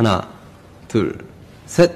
하나, 둘, 셋.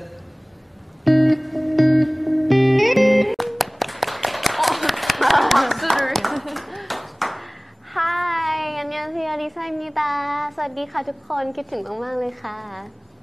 Hi อันยองเซียลิซ่ามิดาสวัสดีค่ะทุกคน คิดถึงมาก ๆ เลยค่ะ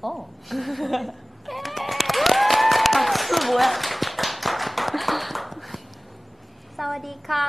어. 박수 뭐야? สวัสดีค่ะ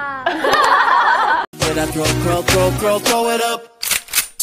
When I throw, throw, throw, throw, throw it up.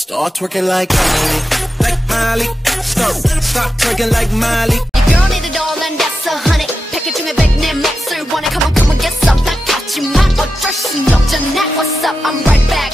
Start twerking like Miley, like Miley. Stop, stop twerking like Miley. Your girl need a doll and that's a honey 패킷 중에 백내 몫을 원해 Come on come on get some 딱 같지만 어쩔 순 없잖아 What's up I'm right back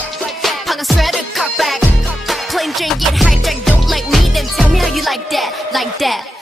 방금 sweater cut back Plain Jane get hijacked Don't like me then tell me how you like that Like that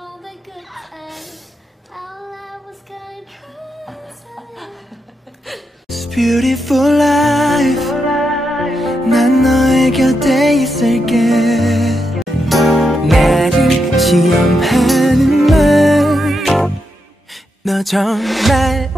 All the good times Our love was kind This beautiful life. 난 너의 곁에 있을게. 나를 시험하는 말. 너 정말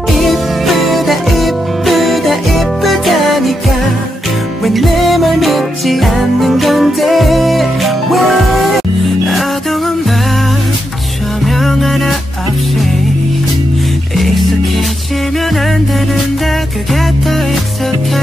되는데 그게 더 익숙해.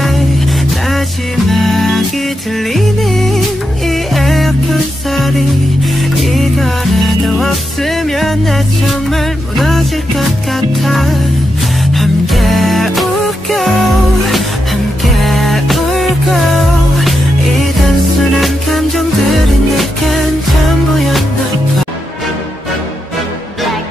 마지막이 들리는 이 에어컨 소리. 이거라도 없으면 나 정말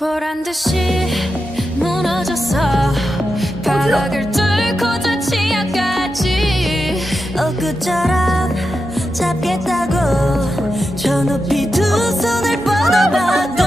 보란 듯이 무너졌어. 바닥을 뚫고 저 치아까지 엊그처럼 잡겠다고 저 높이 두 손을 뻗어봐도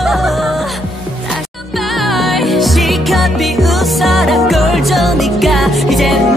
다시 시컷 비웃어라 꼴 좋으니까 이제